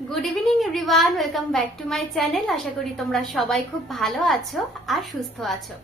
Good evening everyone welcome back to my channel আশা করি তোমরা সবাই খুব ভালো আছো আর সুস্থ আছো।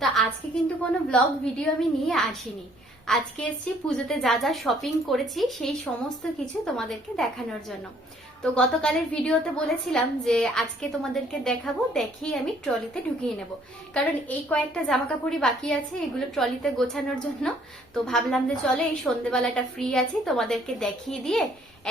তো আজকে কিন্তু কোনো ব্লগ ভিডিও আমি নিয়ে আসিনি। আজকে এসছি পুজোতে যা যা শপিং করেছি, সেই সমস্ত কিছু তোমাদেরকে দেখানোর জন্য। তো গতকালের ভিডিওতে বলেছিলাম যে আজকে তোমাদেরকে দেখাবো, দেখেই আমি ট্রলিতে ঢুকিয়ে নেব। কারণ এই কয়েকটা জামা কাপড়ই বাকি আছে, এগুলো ট্রলিতে গোছানোর জন্য। তো ভাবলাম যে চলে এই সন্ধেবেলাটা ফ্রি আছি, তোমাদেরকে দেখিয়ে দিয়ে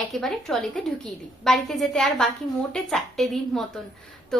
একেবারে ট্রলিতে ঢুকিয়ে দিই। বাড়িতে যেতে আর বাকি মোটে চারটে দিন মতন। তো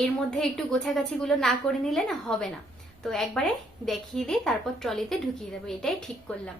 এর মধ্যে একটু গোছাগাছি গুলো না করে নিলে না হবে না। তো একবারে দেখিয়ে দিই তারপর ট্রলিতে ঢুকিয়ে দেবো, এটাই ঠিক করলাম।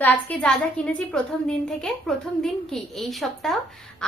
তো আজকে যা যা কিনেছি প্রথম দিন থেকে, প্রথম দিন কি? এই সপ্তাহ,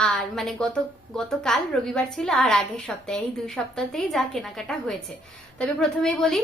আর মানে গত, গতকাল রবিবার ছিল আর আগের সপ্তাহে, এই দুই সপ্তাহতেই যা কেনাকাটা হয়েছে। তবে প্রথমেই বলি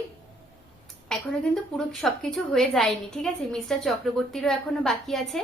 এখনও কিন্তু পুরো সবকিছু হয়ে যায়নি, ঠিক আছে? মিস্টার চক্রবর্তীরও এখনও বাকি আছে,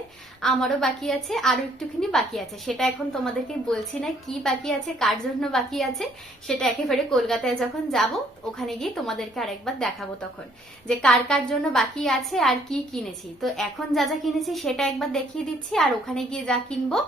আমারও বাকি আছে আরও একটুখানি বাকি আছে। সেটা এখন তোমাদেরকে বলছি না কি বাকি আছে, কার জন্য বাকি আছে, সেটা একেবারে কলকাতায় যখন যাব, ওখানে গিয়ে তোমাদেরকে আরেকবার দেখাবো তখন, যে কার কার জন্য বাকি আছে আর কি কিনেছি। তো এখন যা যা কিনেছি সেটা একবার দেখিয়ে দিচ্ছি, আর ওখানে গিয়ে যা কিনবো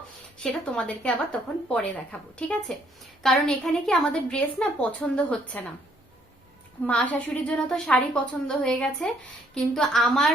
সেটা তোমাদেরকে আবার তখন পরে দেখাবো, ঠিক আছে? কারণ এখানে কি আমাদের ড্রেস না পছন্দ হচ্ছে না। মা শাশুড়ির জন্য তো শাড়ি পছন্দ হয়ে গেছে, কিন্তু আমার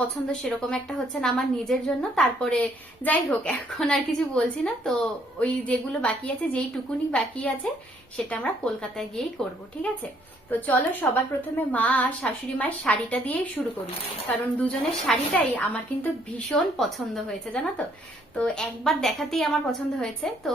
পছন্দ সেরকম একটা হচ্ছে না আমার নিজের জন্য। তারপরে যাই হোক, এখন আর কিছু বলছি না। তো ওই যেগুলো বাকি আছে যেই টুকুনি বাকি আছে সেটা আমরা কলকাতায় গিয়েই করব, ঠিক আছে? তো চলো সবার প্রথমে মা আর শাশুড়ি মায়ের শাড়িটা দিয়েই শুরু করি। কারণ দুজনের শাড়িটাই আমার কিন্তু ভীষণ পছন্দ হয়েছে, জানো তো? তো একবার দেখাতেই আমার পছন্দ হয়েছে। তো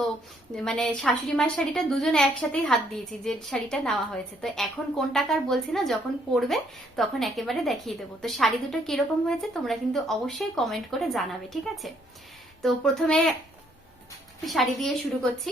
মানে শাশুড়ি মায়ের শাড়িটা দুজনে একসাথেই হাত দিয়েছি, যে শাড়িটা নেওয়া হয়েছে। তো এখন কোন টাকার বলছি না, যখন পড়বে তখন একেবারে দেখিয়ে দেবো। তো শাড়ি দুটো কীরকম হয়েছে তোমরা কিন্তু অবশ্যই কমেন্ট করে জানাবে, ঠিক আছে? তো প্রথমে শাড়ি দিয়ে শুরু করছি।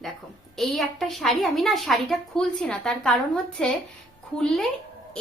দেখো, এই একটা শাড়ি আমি না শাড়িটা খুলছি না। তার কারণ হচ্ছে, খুললে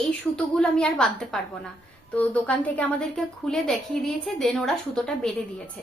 এই সুতোগুলো আমি আর বাঁধতে পারব না। তো দোকান থেকে আমাদেরকে খুলে দেখিয়ে দিয়েছে দেন ওরা সুতোটা বেঁধে দিয়েছে।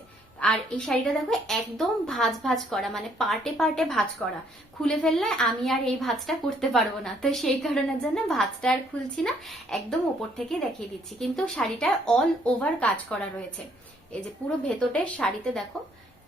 আর এই শাড়িটা দেখো, একদম ভাজ ভাজ করা মানে পার্টে পার্টে ভাজ করা। খুলে ফেললে আমি আর এই ভাজটা করতে পারব না। তো সেই কারণের জন্য ভাজটা আর খুলছি না, একদম ওপর থেকে দেখিয়ে দিচ্ছি। কিন্তু শাড়িটা অল ওভার কাজ করা রয়েছে। এই যে পুরো ভেতরের শাড়িতে দেখো,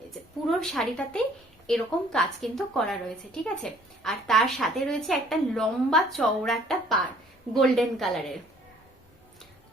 এই যে পুরো শাড়িটাতে এরকম কাজ কিন্তু করা রয়েছে, ঠিক আছে? আর তার সাথে রয়েছে একটা লম্বা চওড়া একটা পার গোল্ডেন কালারের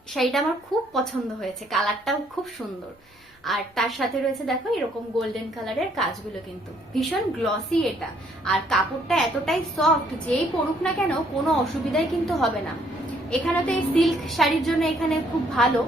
শাড়িটা আমার খুব পছন্দ হয়েছে কালারটাও খুব সুন্দর। আর তার সাথে রয়েছে, দেখো, এরকম গোল্ডেন কালারের কাজগুলো কিন্তু। ভীষণ গ্লসি এটা। আর কাপড়টা এতটাই সফট যেই পরুক না কেন, কোনো অসুবিধাই কিন্তু হবে না। এখানে তো এই সিল্ক শাড়ির জন্য এখানে খুব ভালো।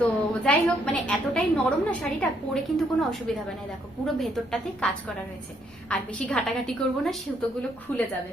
তো যাই হোক মানে এতটাই নরম না শাড়িটা, পরে কিন্তু কোনো অসুবিধা হবে না। দেখো, পুরো ভেতরটাতে কাজ করা রয়েছে। আর বেশি ঘাটাঘাটি করব না, সুতোগুলো খুলে যাবে।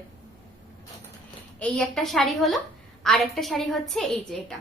এই একটা শাড়ি হলো, আর একটা শাড়ি হচ্ছে এই যে এটা।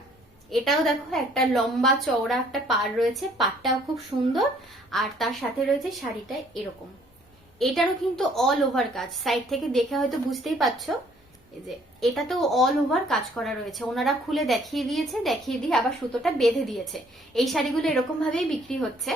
এটাও দেখো, একটা লম্বা চওড়া একটা পার রয়েছে, পাড়টাও খুব সুন্দর, আর তার সাথে রয়েছে শাড়িটা এরকম। এটারও কিন্তু অল ওভার কাজ। সাইড থেকে দেখে হয়তো বুঝতেই পারছ এই যে, এটাতেও অল ওভার কাজ করা রয়েছে। ওনারা খুলে দেখিয়ে দিয়েছে, দেখিয়ে দিয়ে আবার সুতোটা বেঁধে দিয়েছে। এই শাড়িগুলো এরকম ভাবেই বিক্রি হচ্ছে।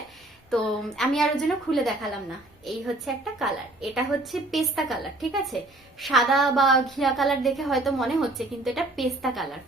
তো, আমি আরও যেন খুলে দেখালাম না। এই হচ্ছে একটা কালার এটা হচ্ছে পেস্তা কালার ঠিক আছে? সাদা বা ঘিয়া কালার দেখে হয়তো মনে হচ্ছে, কিন্তু এটা পেস্তা কালার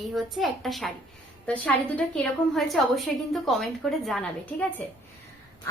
এই হচ্ছে একটা শাড়ি। তো শাড়ি দুটো কীরকম হয়েছে অবশ্যই কিন্তু কমেন্ট করে জানাবে, ঠিক আছে?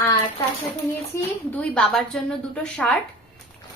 আর তার সাথে নিয়েছি দুই বাবার জন্য দুটো শার্ট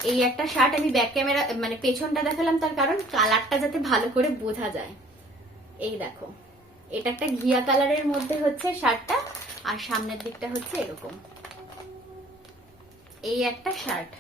এই একটা শার্ট আমি ব্যাক ক্যামেরা মানে পেছনটা দেখালাম তার কারণ কালারটা যাতে ভালো করে বোঝা যায়। এই দেখো, এটা একটা ঘিয়া কালারের মধ্যে হচ্ছে শার্টটা আর সামনের দিকটা হচ্ছে এরকম। এই একটা শার্ট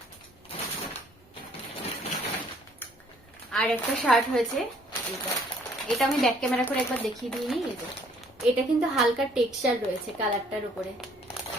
আর একটা শার্ট হয়েছে এটা এটা আমি ব্যাক ক্যামেরা করে একবার দেখিয়ে দিইনি, এই যে। এটা কিন্তু হালকা টেক্সচার রয়েছে কালারটার উপরে।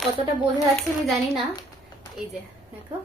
কতটা বোঝা যাচ্ছে আমি জানি না। এই যে, দেখো।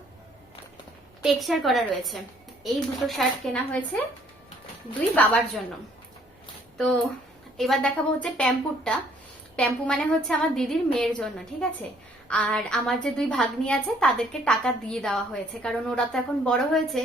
টেক্সচার করা রয়েছে। এই দুটো শার্ট কেনা হয়েছে দুই বাবার জন্য। তো এবার দেখাবো হচ্ছে প্যাম্পুরটা। প্যাম্পু মানে হচ্ছে আমার দিদির মেয়ের জন্য, ঠিক আছে? আর আমার যে দুই ভাগ্নি আছে, তাদেরকে টাকা দিয়ে দেওয়া হয়েছে। কারণ ওরা তো এখন বড় হয়েছে,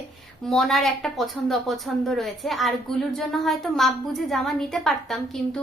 মনার একটা পছন্দ অপছন্দ রয়েছে। আর গুলুর জন্য হয়তো মাপ বুঝে জামা নিতে পারতাম, কিন্তু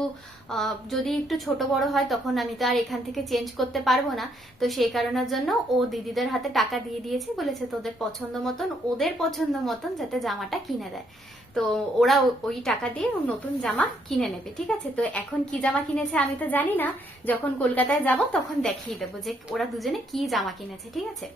যদি একটু ছোট বড় হয়, তখন আমি তো আর এখান থেকে চেঞ্জ করতে পারব না। তো সেই কারণের জন্য ও দিদিদের হাতে টাকা দিয়ে দিয়েছে, বলেছে তোদের পছন্দ মতন, ওদের পছন্দ মতন যাতে জামাটা কিনে দেয়। তো ওরা ওই টাকা দিয়ে নতুন জামা কিনে নেবে, ঠিক আছে? তো এখন কি জামা কিনেছে আমি তো জানি না। যখন কলকাতায় যাব, তখন দেখিয়ে দেবো যে ওরা দুজনে কি জামা কিনেছে, ঠিক আছে?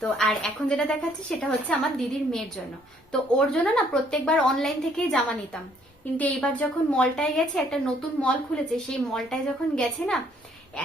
তো আর এখন যেটা দেখাচ্ছি সেটা হচ্ছে আমার দিদির মেয়ের জন্য। তো ওর জন্য না প্রত্যেকবার অনলাইন থেকেই জামা নিতাম। কিন্তু এইবার যখন মলটায় গেছে, একটা নতুন মল খুলেছে, সেই মলটায় যখন গেছে না,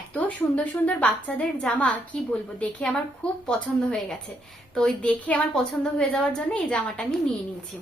এত সুন্দর সুন্দর বাচ্চাদের জামা, কি বলব, দেখে আমার খুব পছন্দ হয়ে গেছে। তো ওই দেখে আমার পছন্দ হয়ে যাওয়ার জন্য এই জামাটা আমি নিয়ে নিয়েছি।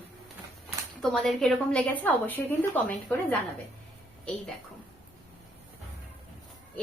তোমাদের কীরকম লেগেছে অবশ্যই কিন্তু কমেন্ট করে জানাবে। এই দেখো।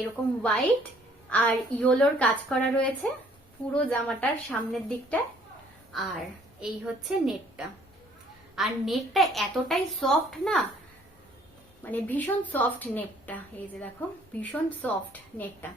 এরকম হোয়াইট আর ইয়োলোর কাজ করা রয়েছে পুরো জামাটার সামনের দিকটা আর এই হচ্ছে নেটটা। আর নেটটা এতটাই সফট না মানে ভীষণ সফট নেটটা। এই যে দেখো, ভীষণ সফট নেটটা।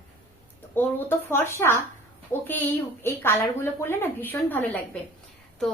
ওর ও তো ফর্সা, ওকে এই এই কালারগুলো পরলে না ভীষণ ভালো লাগবে। তো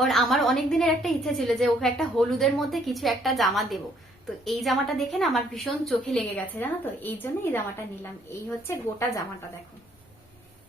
ওর, আমার অনেক দিনের একটা ইচ্ছে ছিল যে ওকে একটা হলুদের মধ্যে কিছু একটা জামা দেবো। তো এই জামাটা দেখে না আমার ভীষণ চোখে লেগে গেছে, জানো তো? এই জন্য এই জামাটা নিলাম। এই হচ্ছে গোটা জামাটা, দেখো।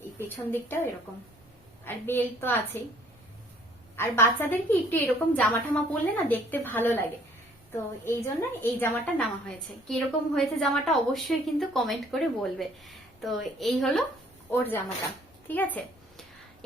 এই পেছন দিকটাও এরকম। আর বেল তো আছেই। আর বাচ্চাদের কি একটু এরকম জামা ঠামা পরলে না দেখতে ভালো লাগে? তো এই জন্য এই জামাটা নামা হয়েছে। কীরকম হয়েছে জামাটা অবশ্যই কিন্তু কমেন্ট করে বলবে। তো এই হলো ওর জামাটা, ঠিক আছে?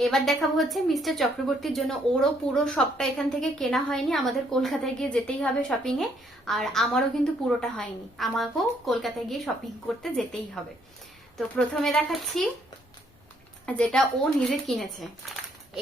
এবার দেখাবো হচ্ছে মিস্টার চক্রবর্তীর জন্য ওরও পুরো সবটা এখান থেকে কেনা হয়নি। আমাদের কলকাতায় গিয়ে যেতেই হবে শপিং এ আর আমারও কিন্তু পুরোটা হয়নি। আমাকেও কলকাতায় গিয়ে শপিং করতে যেতেই হবে। তো প্রথমে দেখাচ্ছি যেটা ও নিজে কিনেছে।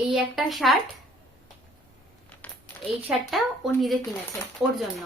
এই একটা শার্ট এই শার্টটা ও নিজে কিনেছে ওর জন্য।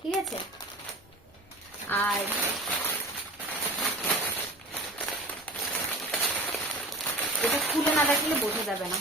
ঠিক আছে? আর এটা খুলে না দেখলে বোঝা যাবে না।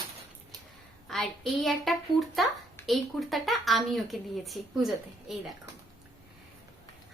আর এই একটা কুর্তা, এই কুর্তাটা আমি ওকে দিয়েছি, পুজোতে। এই দেখো।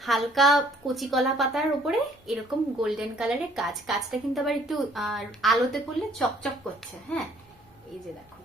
হালকা কচি কলা পাতার উপরে এরকম গোল্ডেন কালারের কাজ। কাজটা কিন্তু আবার একটু আলোতে পড়লে চকচক করছে হ্যাঁ? এই যে দেখো।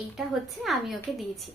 এইটা হচ্ছে আমি ওকে দিয়েছি।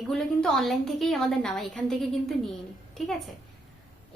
এগুলো কিন্তু অনলাইন থেকেই আমাদের নামা এখান থেকে কিন্তু নিয়ে নি, ঠিক আছে?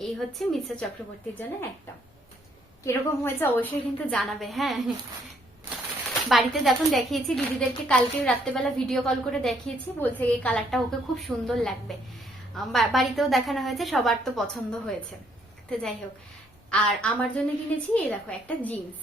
এই হচ্ছে মিস্টার চক্রবর্তীর জন্য একটা। কীরকম হয়েছে অবশ্যই কিন্তু জানাবে হ্যাঁ। বাড়িতে যখন দেখিয়েছি, দিদিদেরকে কালকে রাত্রেবেলা ভিডিও কল করে দেখিয়েছি, বলছে এই কালারটা ওকে খুব সুন্দর লাগবে। বাড়িতেও দেখানো হয়েছে, সবার তো পছন্দ হয়েছে। তো যাই হোক, আর আমার জন্য কিনেছি, এই দেখো, একটা জিন্স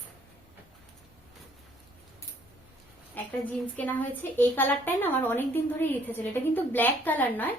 একটা জিন্স কেনা হয়েছে, এই কালারটাই না আমার অনেক দিন ধরে ইচ্ছে ছিল, এটা কিন্তু ব্ল্যাক কালার নয়,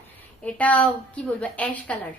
এটা কি বলব অ্যাশ কালার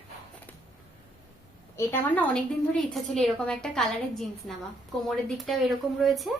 এটা আমার না অনেকদিন ধরে ইচ্ছা ছিল এরকম একটা কালারের জিন্স নেওয়া। কোমরের দিকটাও এরকম রয়েছে,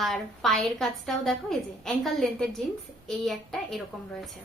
আর পায়ের কাজটাও দেখো, এই যে অ্যাঙ্কাল লেন্থের জিন্স এই একটা এরকম রয়েছে।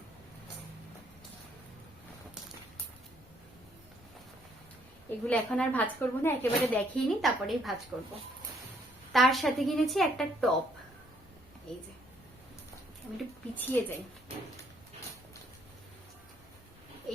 এগুলো এখন আর ভাজ করব না, একেবারে দেখিয়ে তারপরেই ভাজ করব। তার সাথে কিনেছি একটা টপ এই যে, আমি একটু পিছিয়ে যাই।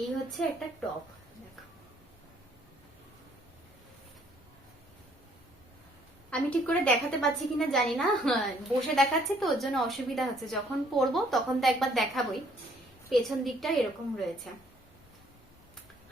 এই হচ্ছে একটা টপ দেখো আমি ঠিক করে দেখাতে পাচ্ছি কিনা জানি না। বসে দেখাচ্ছি তো, ওর জন্য অসুবিধা হচ্ছে। যখন পরবো, তখন তো একবার দেখাবই। পেছন দিকটা এরকম রয়েছে।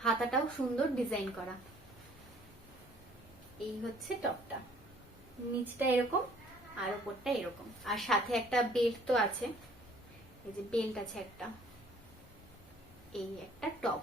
হাতাটাও সুন্দর ডিজাইন করা। এই হচ্ছে টপটা। নিচটা এরকম, আর ওপরটা এরকম। আর সাথে একটা বেল্ট তো আছে। এই যে বেল্ট আছে একটা। এই একটা টপ।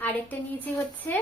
আরেকটা নিয়েছি হচ্ছে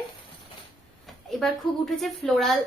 এবার খুব উঠেছে ফ্লোরাল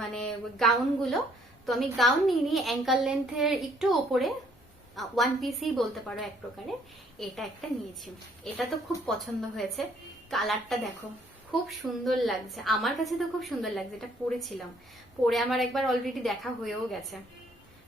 মানে গাউনগুলো। তো আমি গাউন নিয়ে নিয়ে অ্যাঙ্কাল লেন্থের একটু ওপরে ওয়ান পিসই বলতে পারো এক প্রকারে এটা একটা নিয়েছি। এটা তো খুব পছন্দ হয়েছে। কালারটা দেখো, খুব সুন্দর লাগছে। আমার কাছে তো খুব সুন্দর লাগছে, এটা পরেছিলাম। পরে আমার একবার অলরেডি দেখা হয়েও গেছে।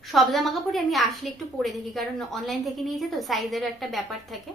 সব জামা কাপড়ই আমি আসলে একটু পরে দেখি, কারণ অনলাইন থেকে নিয়েছি তো সাইজেরও একটা ব্যাপার থাকে।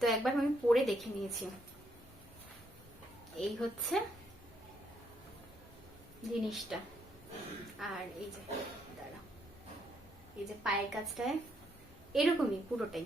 তো একবার আমি পরে দেখে নিয়েছি। এই হচ্ছে জিনিসটা। আর এই যে, দাঁড়াও। এই যে পায়ের কাজটায় এরকমই পুরোটাই।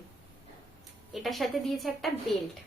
এটার সাথে দিয়েছে একটা বেল্ট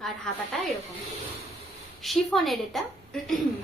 আর হাতাটা এরকম। শিফনের এটা,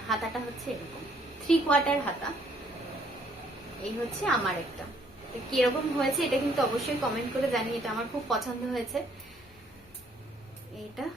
হাতাটা হচ্ছে এরকম। থ্রি কোয়ার্টার হাতা। এই হচ্ছে আমার একটা। কীরকম হয়েছে এটা কিন্তু অবশ্যই কমেন্ট করে জানি এটা আমার খুব পছন্দ হয়েছে। এটা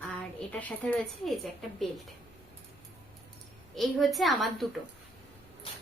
আর এটার সাথে রয়েছে এই যে একটা বেল্ট এই হচ্ছে আমার দুটো।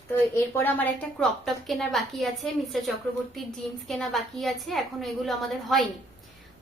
তো এরপর আমার একটা ক্রপ টপ কেনার বাকি আছে মিস্টার চক্রবর্তীর জিন্স কেনা বাকি আছে, এখনও এগুলো আমাদের হয়নি।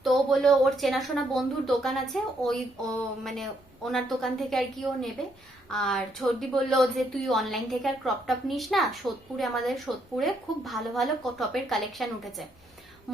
তো বলল, ওর চেনাশোনা বন্ধুর দোকান আছে, ওই মানে ওনার দোকান থেকে আর কি ও নেবে। আর ছর্দি বলল যে, তুই অনলাইন থেকে আর ক্রপ টপ নিস না, সোদপুরে, আমাদের সোদপুরে খুব ভালো ভালো টপের কালেকশন উঠেছে।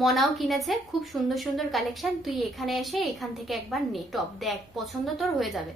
মনাও কিনেছে, খুব সুন্দর সুন্দর কালেকশন তুই এখানে এসে এখান থেকে একবার নে টপ দেখ, পছন্দ তোর হয়ে যাবে।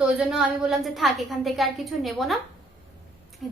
তো ওই জন্য আমি বললাম যে থাক, এখান থেকে আর কিছু নেব না।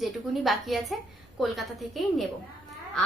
যেটুকুনি বাকি আছে কলকাতা থেকেই নেব।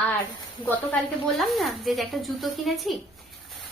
আর গতকালকে বললাম না যে একটা জুতো কিনেছি,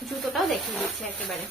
জুতোটাও দেখিয়ে দিচ্ছি একেবারে।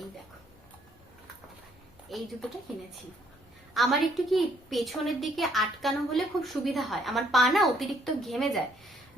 এই দেখো, এই জুতোটা কিনেছি। আমার একটু কি পেছনের দিকে আটকানো হলে খুব সুবিধা হয়? আমার পা না অতিরিক্ত ঘেমে যায়।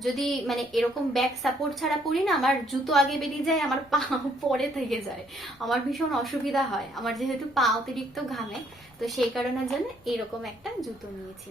যদি মানে এরকম ব্যাক সাপোর্ট ছাড়া পরি না, আমার জুতো আগে বেরিয়ে যায়, আমার পা পরে থেকে যায়। আমার ভীষণ অসুবিধা হয়। আমার যেহেতু পা অতিরিক্ত ঘামে, তো সেই কারণের জন্য এরকম একটা জুতো নিয়েছি।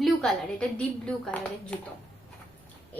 ব্লু কালার এটা ডিপ ব্লু কালারের জুতো।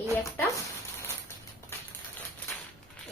এই একটা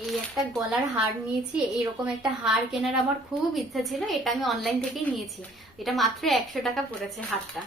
এই একটা গলার হার নিয়েছি। এইরকম একটা হার কেনার আমার খুব ইচ্ছা ছিল, এটা আমি অনলাইন থেকেই নিয়েছি। এটা মাত্র একশো টাকা পড়েছে হারটা।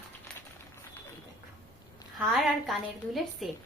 হার আর কানের দুলের সেট।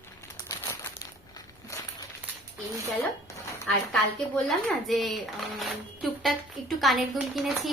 এই গেল। আর কালকে বললাম না যে টুকটাক একটু কানের দুল কিনেছি,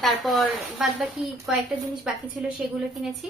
তারপর বাদ বাকি কয়েকটা জিনিস বাকি ছিল সেগুলো কিনেছি।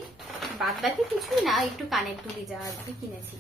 বাদ বাকি কিছুই না, একটু কানের দুলই যা আর কি কিনেছি।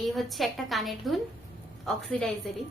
এই হচ্ছে একটা কানের দুল, অক্সিডাইজারি।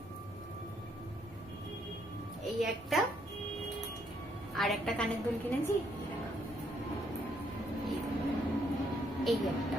এই একটা, আর একটা কানের দুল কিনেছি। এই একটা।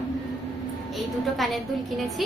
এই দুটো কানের দুল কিনেছি।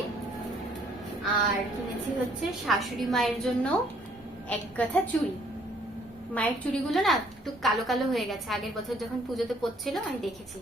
আর কিনেছি হচ্ছে শাশুড়ি মায়ের জন্য এক কথা চুড়ি। মায়ের চুড়িগুলো না একটু কালো কালো হয়ে গেছে। আগের বছর যখন পুজোতে পড়ছিল আমি দেখেছি।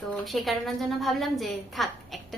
তো সেই কারণের জন্য ভাবলাম যে, থাক, একটা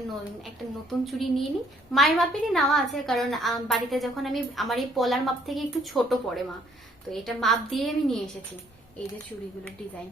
একটা নতুন চুড়ি নিয়ে নি। মায়ের মাপেরই নেওয়া আছে, কারণ বাড়িতে যখন আমি, আমার এই পলার মাপ থেকে একটু ছোট পড়ে মা। তো এটা মাপ দিয়ে আমি নিয়ে এসেছি, এই যে চুড়িগুলোর ডিজাইন।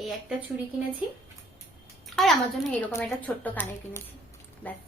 এই একটা চুড়ি কিনেছি। আর আমার জন্য এরকম একটা ছোট্ট কানের কিনেছি। ব্যাস।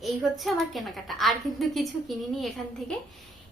এই হচ্ছে আমার কেনাকাটা। আর কিন্তু কিছু কিনিনি এখান থেকে।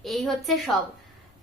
এই হচ্ছে সব।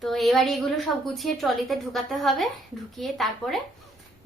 তো এবার এগুলো সব গুছিয়ে ট্রলিতে ঢুকাতে হবে। ঢুকিয়ে তারপরে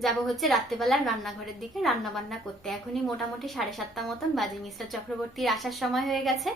যাব হচ্ছে রাত্রেবেলা রান্নাঘরের দিকে রান্না বান্না করতে। এখনই মোটামুটি সাড়ে সাতটা মতন বাজে। মিস্টার চক্রবর্তীর আসার সময় হয়ে গেছে।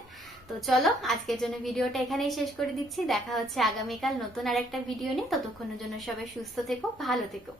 তো চলো, আজকের জন্য ভিডিওটা এখানেই শেষ করে দিচ্ছি। দেখা হচ্ছে আগামীকাল নতুন আর একটা ভিডিও নিয়ে। ততক্ষণের জন্য সবাই সুস্থ থেকো, ভালো থেকো।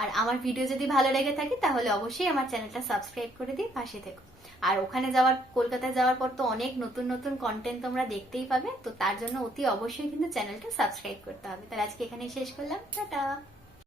আর আমার ভিডিও যদি ভালো লেগে থাকে, তাহলে অবশ্যই আমার চ্যানেলটা সাবস্ক্রাইব করে দিয়ে পাশে থেকো। আর ওখানে যাওয়ার, কলকাতায় যাওয়ার পর তো অনেক নতুন নতুন কন্টেন্ট তোমরা দেখতেই পাবে। তো তার জন্য অতি অবশ্যই কিন্তু চ্যানেলটা সাবস্ক্রাইব করতে হবে। তাহলে আজকে এখানেই শেষ করলাম। টাটা!